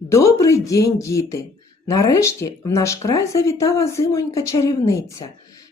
Добрий день, діти! Нарешті в наш край завітала зимонька чарівниця,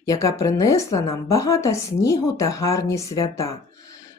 яка принесла нам багато снігу та гарні свята.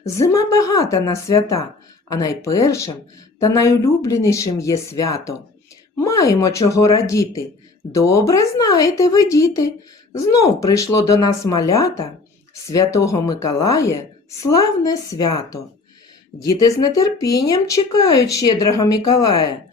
Зима багата на свята, а найпершим та найулюбленішим є свято. Маємо чого радіти. Добре знаєте ви, діти. Знов прийшло до нас малята, святого Миколая, славне свято. Діти з нетерпінням чекають щедрого Миколая,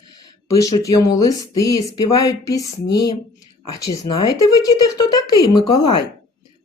пишуть йому листи, співають пісні. А чи знаєте ви, діти, хто такий Миколай?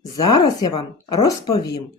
Зараз я вам розповім.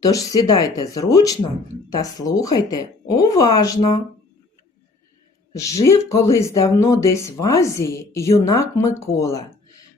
Тож сідайте зручно та слухайте уважно. Жив колись давно десь в Азії юнак Микола.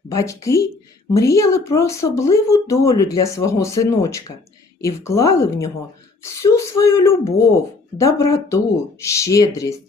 Батьки мріяли про особливу долю для свого синочка і вклали в нього всю свою любов, доброту, щедрість.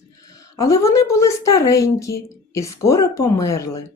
Але вони були старенькі і скоро померли.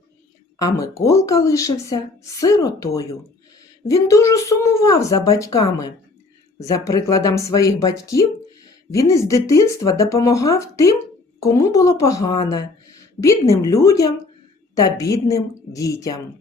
А Миколка лишився сиротою. Він дуже сумував за батьками. За прикладом своїх батьків, він із дитинства допомагав тим, кому було погано, бідним людям та бідним дітям.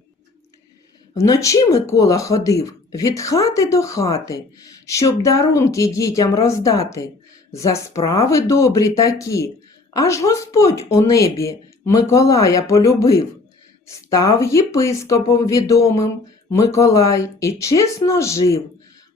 Вночі Микола ходив від хати до хати, щоб дарунки дітям роздати. За справи добрі такі, аж Господь у небі Миколая полюбив. Став єпископом відомим Миколай і чесно жив.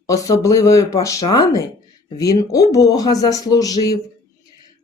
Особливої пошани він у Бога заслужив.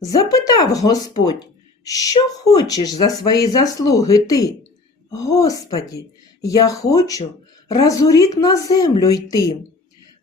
Запитав Господь, що хочеш за свої заслуги ти? Господі, я хочу раз у рік на землю йти,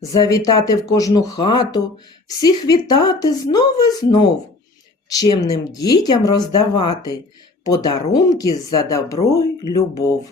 завітати в кожну хату, всіх вітати знов і знов, чемним дітям роздавати подарунки за добро й любов.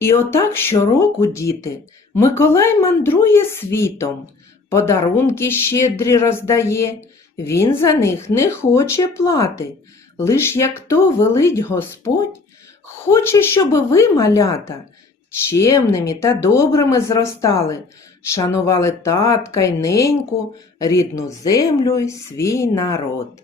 І отак щороку, діти, Миколай мандрує світом, подарунки щедрі роздає, він за них не хоче плати, лиш як то велить Господь, хоче, щоби ви, малята, чемними та добрими зростали, шанували татка й неньку, рідну землю й свій народ.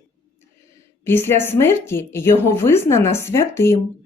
Після смерті його визнано святим,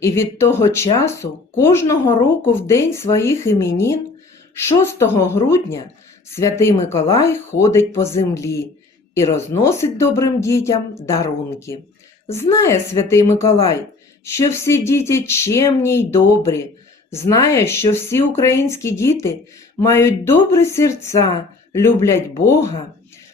і від того часу кожного року в день своїх іменін, 6 грудня, святий Миколай ходить по землі і розносить добрим дітям дарунки. Знає святий Миколай, що всі діти чемні й добрі, знає, що всі українські діти мають добрі серця, люблять Бога,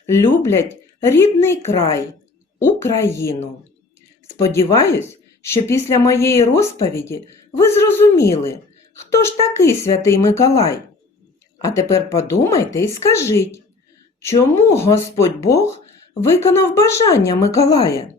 люблять рідний край, Україну. Сподіваюсь, що після моєї розповіді ви зрозуміли, хто ж такий святий Миколай. А тепер подумайте і скажіть, чому Господь Бог виконав бажання Миколая?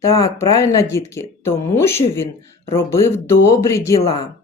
Так, правильно, дітки, тому що він робив добрі діла.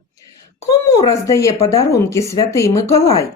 Кому роздає подарунки святий Миколай?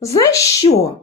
За що?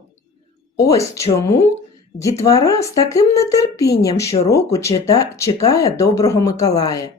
Ось чому дітвора з таким нетерпінням щороку чекає доброго Миколая.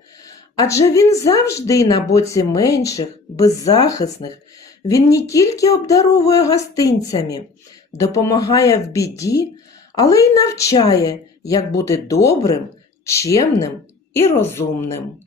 Адже він завжди на боці менших, беззахисних. Він не тільки обдаровує гостинцями, допомагає в біді, але й навчає, як бути добрим, чемним і розумним.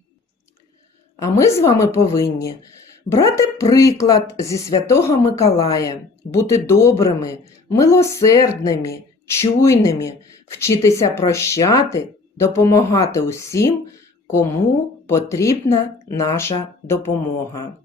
А ми з вами повинні брати приклад зі святого Миколая, бути добрими, милосердними, чуйними, вчитися прощати, допомагати усім, кому потрібна наша допомога.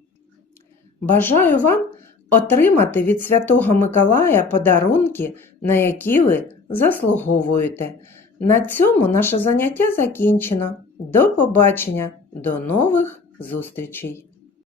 Бажаю вам отримати від Святого Миколая подарунки, на які ви заслуговуєте. На цьому наше заняття закінчено. До побачення, до нових зустрічей!